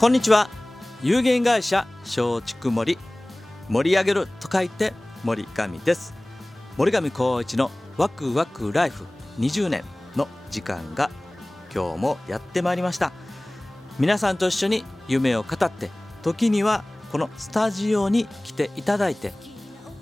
こんにちは。有限会社松竹森。盛り上げると書いて森上です。森上光一のワクワクライフ20年の時間が今日もやってまいりました。皆さんと一緒に夢を語って時にはこのスタジオに来ていただいて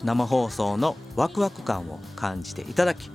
生放送のワクワク感を感じていただき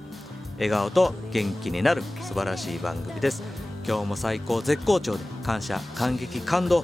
笑顔と元気になる素晴らしい番組です。今日も最高絶好調で感謝感激感動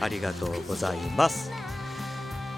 ありがとうございます、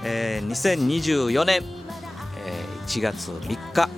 えー、2024年、えー、1月3日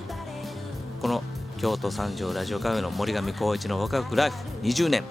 この京都三条ラジオカフェの森上光一のワクワクライフ20年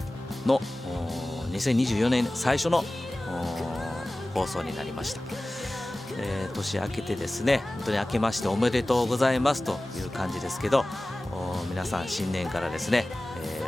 の2024年最初の放送になりました、えー、年明けてですね本当に明けましておめでとうございますという感じですけど皆さん新年からですね、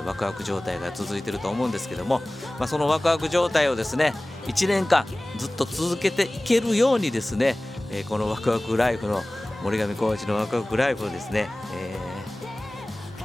ワクワク状態が続いていると思うんですけども、まあ、そのワクワク状態をですね1年間ずっと続けていけるようにですね、えー、このワクワクライフの森上浩一のワクワクライフをですね、え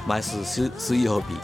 ー、毎週水曜日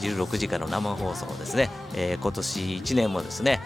16時からの生放送ですね、えー、今年1年もですね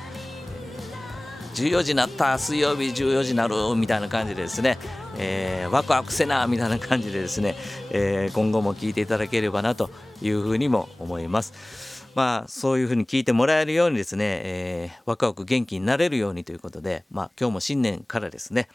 14時になった水曜日14時になるみたいな感じでですね、えー、ワクワクせなみたいな感じでですね、えー、今後も聞いていただければなというふうにも思います。まあそういうふうに聞いてもらえるようにですね、えー、ワクワク元気になれるようにということで、まあ、今日も新年からですね、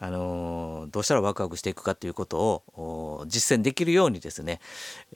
あのー、どうしたらワクワクしていくかということを実践できるようにですね、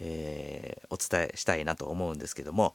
えー、お伝えしたいなと思うんですけども、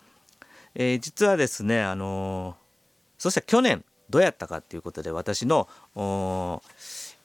えー、実はですね、あのそして去年どうやったかっていうことで私の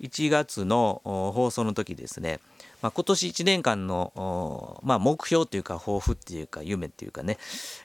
1月の放送の時ですね、まあ、今年1年間の、まあ、目標というか抱負っていうか夢っていうかね、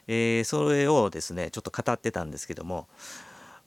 えー、それをですねちょっと語ってたんですけども、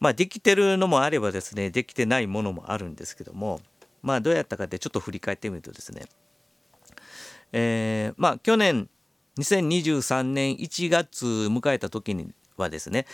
まあ、できてるのもあればですねできてないものもあるんですけどもまあどうやったかってちょっと振り返ってみるとですね、えー、まあ去年2023年1月迎えた時にはですね、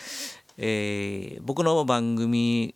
えー、僕の番組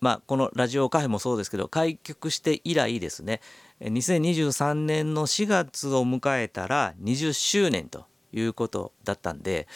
まあこのラジオカフェもそうですけど開局して以来ですね。2023年の4月を迎えたら20周年ということだったんで、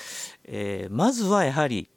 えー、まずはやはり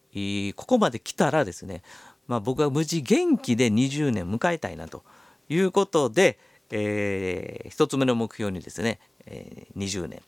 ここまで来たらですね、まあ、僕は無事元気で20年迎えたいなということで、えー、1つ目の目標にですね、えー、20年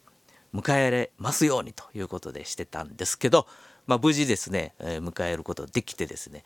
迎えられますようにということでしてたんですけど、まあ、無事ですね、えー、迎えることできてですね。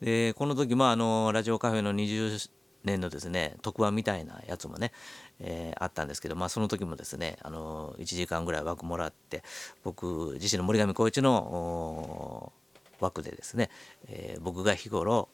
でこの時もあのラジオカフェの20年のですね特番みたいなやつもね、えー、あったんですけど、まあ、その時もですねあの1時間ぐらい枠もらって僕自身の森上浩一の枠でですね、えー、僕が日頃、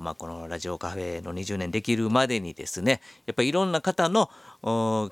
まあ、このラジオカフェの20年できるまでにですねやっぱりいろんな方の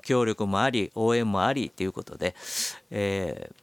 協力もあり応援もありということで、えー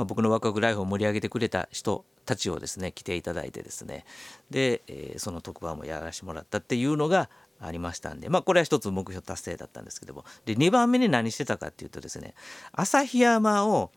まあ、僕のワクワクライフを盛り上げてくれた人たちをですね来ていただいてですね。で、えー、その特番もやらせてもらったっていうのがありましたんでまあこれは一つ目標達成だったんですけども。で2番目に何してたかっていうとですね旭山を、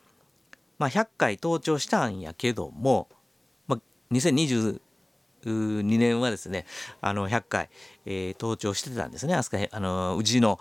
まあ、100回登頂したんやけども、まあ、2022年はですねあの100回、えー、登頂してたんですね。あの宇治の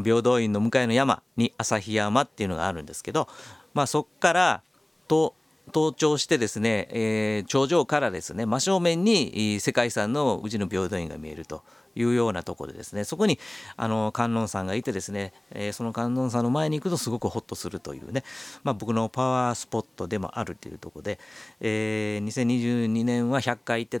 平等院の向かいの山に旭山っていうのがあるんですけどまあ、そこからと登頂してですね、えー、頂上からですね真正面に世界遺産の宇治の平等院が見えるというようなところでですねそこにあの観音さんがいてですね、えー、その観音さんの前に行くとすごくホッとするというね、まあ、僕のパワースポットでもあるというところで、えー、2022年は100回行って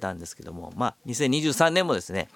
たんですけども、まあ、2023年もですね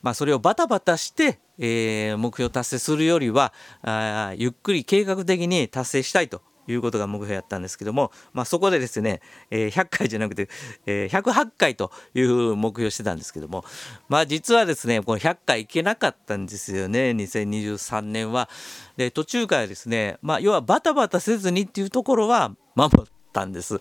まあ、それをバタバタして、えー、目標達成するよりはあゆっくり計画的に達成したいということが目標やったんですけども、まあ、そこでですね、えー、100回じゃなくて、えー、108回という目標してたんですけども、まあ、実はですねこの100回いけなかったんですよね2023年は。で途中からですね、まあ、要はバタバタせずにっていうところは守ったんです。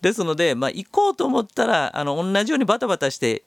ですので、まあ、行こうと思ったらあの同じようにバタバタして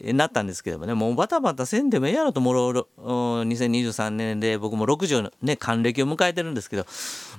なったんですけどもね。もうバタバタせんでもええやろともろろ2023年で僕も60ね還暦を迎えてるんですけど、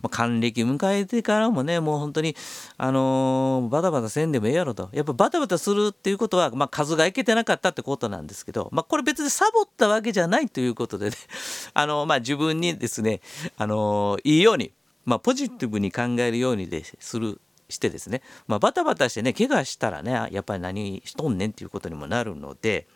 還暦迎えてからもねもう本当にあの、バタバタせんでもええやろと。やっぱバタバタするっていうことは、まあ、数がいけてなかったってことなんですけど、まあ、これ別にサボったわけじゃないということでね あの、まあ、自分にですね、あの、いいように、まあ、ポジティブに考えるようにでするしてですね、まあ、バタバタしてね怪我したらねやっぱり何しとんねんっていうことにもなるので、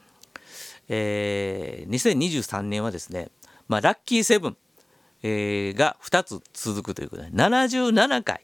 えー、2023年はですね、まあ、ラッキーセブン、えー、が2つ続くということで77回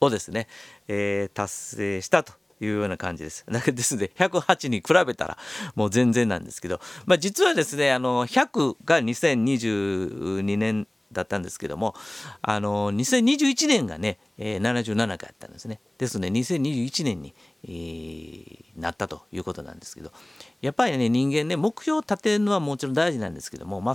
をですね、えー、達成したというような感じです。ですので108に比べたらもう全然なんですけど、まあ、実はですねあの100が2022年だったんですけどもあの2021年がね、えー、77回あったんですね。ですので2021年に、えー、なったということなんですけどやっぱりね人間ね目標を立てるのはもちろん大事なんですけども、まあ、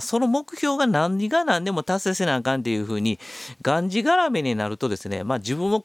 その目標が何が何でも達成せなあかんっていうふうにがんじがらめになるとですね、まあ、自分を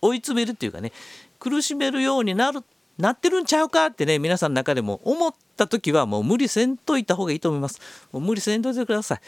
追い詰めるっていうかね苦しめるようになるなってるんちゃうかってね皆さんの中でも思った時はもう無理せんといた方がいいと思います。もう無理せんといてください、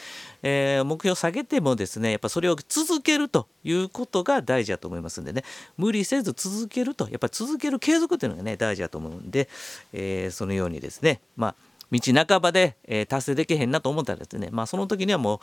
えー、目標下げてもですねやっぱそれを続けるということが大事だと思いますんでね。無理せず続けるとやっぱ続ける継続っていうのがね大事だと思うんで、えー、そのようにですねまあ道半ばで、えー、達成できへんなと思ったらですね、まあ、その時にはもう、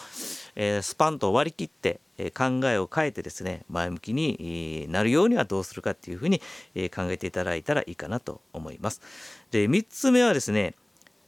えー、スパンと割り切って、えー、考えを変えてですね前向きになるようにはどうするかっていうふうに、えー、考えていただいたらいいかなと思います。で3つ目はですね、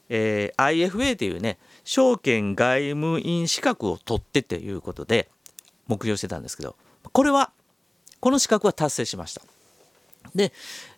えー、IFA というね証券外務員資格を取ってということで目標してたんですけどこれはこの資格は達成しました。で、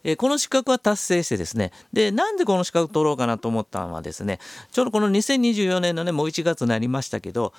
え、この資格は達成してですねでなんでこの資格取ろうかなと思ったのはですねちょうどこの2024年のねもう1月になりましたけど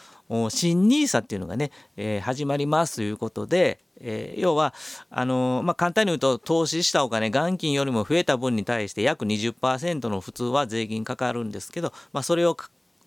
新 NISA っていうのがね、えー、始まりますということで、えー、要はあのー、まあ、簡単に言うと投資したお金元金よりも増えた分に対して約20%の普通は税金かかるんですけど、まあ、それを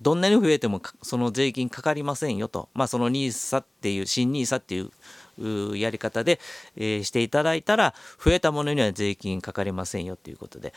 どんなに増えてもその税金かかりませんよと、まあ、その NISA っていう新 NISA っていうやり方で、えー、していただいたら増えたものには税金かかりませんよということで、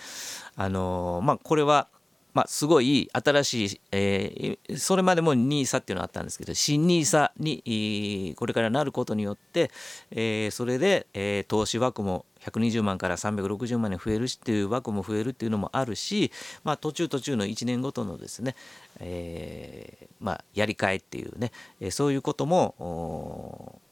あのー、まあ、これはまあ、すごい新しい、えー、それまでも NISA っていうのがあったんですけど新 NISA にこれからなることによって、え、それで、え、投資枠も120万から360万に増えるしっていう枠も増えるっていうのもあるし、まあ、途中途中の1年ごとのですね、えーまあ、やり替えっていうね、えそういうことも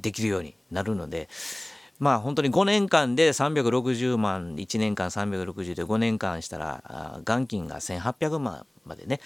できるようになるのでまあ本当に5年間で360万1年間360で5年間したら元金が1800万までね、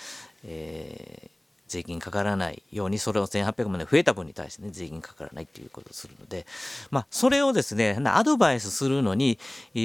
えー、税金かからないようにそれを1800万で増えた分に対してね税金かからないっていうことをするのでまあそれをですねアドバイスするのに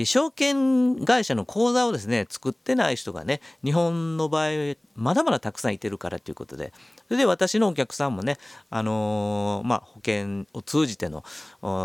証券会社の口座をですね作ってない人がね日本の場合まだまだたくさんいてるからということでそれで私のお客さんもねあのー、まあ保険を通じての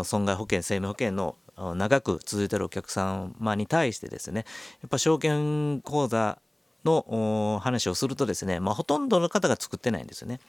損害保険生命保険の長く続いてるお客様に対してですねやっぱ証券口座の話をするとですね、まあ、ほとんどの方が作ってないんですよね。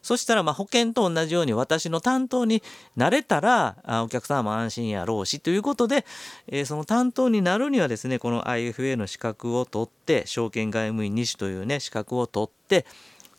そしたらま保険と同じように私の担当になれたらお客様も安心やろうしということで、え、その担当になるにはですねこの IFA の資格を取って証券外務員2種というね資格を取って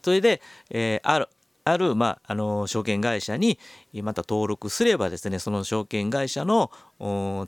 それで、えー、あるある、まあ、あの証券会社にまた登録すればですねその証券会社の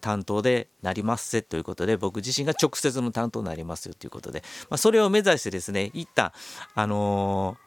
担当でなりますせということで僕自身が直接の担当になりますよということで、まあ、それを目指してですね一旦あのー、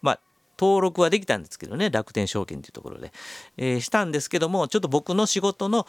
まあ登録はできたんですけどね楽天証券というところで、えー、したんですけどもちょっと僕の仕事の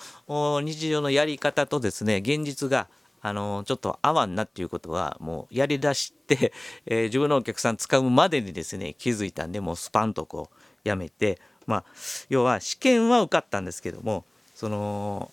日常のやり方とですね現実があのちょっと合わんなっていうことはもうやりだして、えー、自分のお客さん使うまでにですね気づいたんでもうスパンとこうやめてまあ要は試験は受かったんですけどもその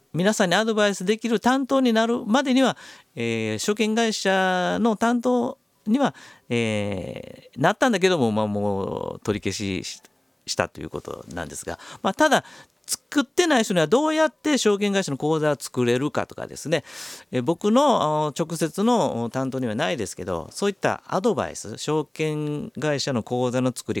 皆さんにアドバイスできる担当になるまでには、えー、証券会社の担当には、えー、なったんだけども、まあ、もう取り消ししたということなんですが、まあ、ただ作ってない人にはどうやって証券会社の口座を作れるかとかですね。え僕の直接の担当にはないですけどそういったアドバイス証券会社の口座の作り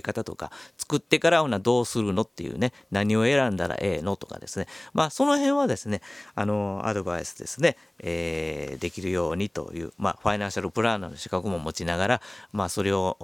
方とか作ってからはどうするのっていうね何を選んだらええのとかですね。まあその辺はですねあのアドバイスですね、えー、できるようにというまあファイナンシャルプランナーの資格も持ちながらまあそれを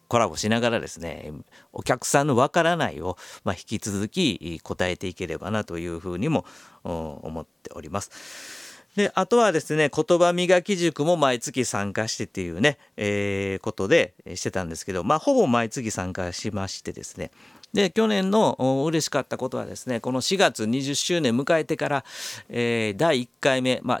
コラボしながらですねお客さんのわからないを、まあ、引き続き答えていければなというふうにも思っております。であとはですね言葉磨き塾も毎月参加してっていうね、えー、ことでしてたんですけどまあほぼ毎月参加しましてですねで去年の嬉しかったことはですねこの4月20周年迎えてから、えー、第1回目、まあ、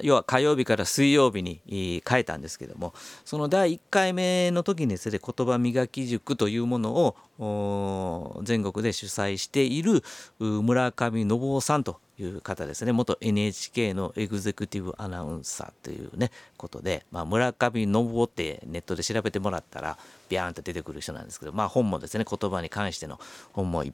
要は火曜日から水曜日に変えたんですけどもその第1回目の時にですね言葉磨き塾というものを全国で主催している村上信夫さんという方ですね元 NHK のエグゼクティブアナウンサーというねことで、まあ、村上信夫ってネットで調べてもらったらビャーンと出てくる人なんですけど、まあ、本もですね言葉に関しての本もいっ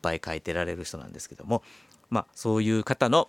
ぱい書いてられる人なんですけども、まあ、そういう方の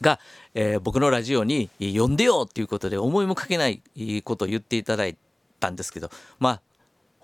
が、えー、僕のラジオに「呼んでよ!」っていうことで思いもかけないことを言っていただいたんですけどまあ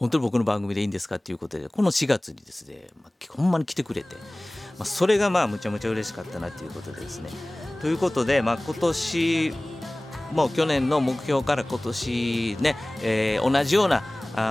本当に僕の番組でいいんですかっていうことでこの4月にですね、まあ、ほんまに来てくれて、まあ、それがまあむちゃむちゃ嬉しかったなっていうことでですね。ということで、まあ、今年もう去年の目標から今年ね、えー、同じような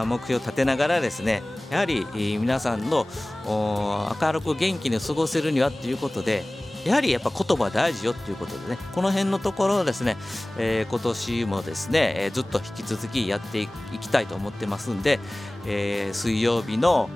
目標を立てながらですねやはり皆さんの明るく元気に過ごせるにはということでやはりやっぱ言葉大事よっていうことでねこの辺のところをですね、えー、今年もですね、えー、ずっと引き続きやっていきたいと思ってますんで、えー、水曜日の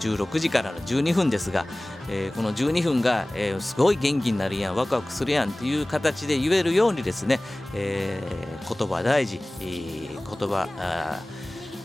16時からの12分ですが、えー、この12分が、えー、すごい元気になるやんワクワクするやんっていう形で言えるようにですね、えー、言葉大事、えー、言葉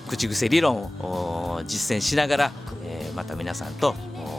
口癖理論を実践しながら、えー、また皆さんと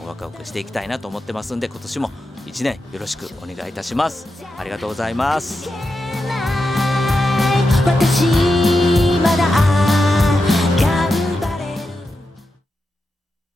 ワクワクしていきたいなと思ってますんで今年も1年よろしくお願いいたします。ありがとうございます。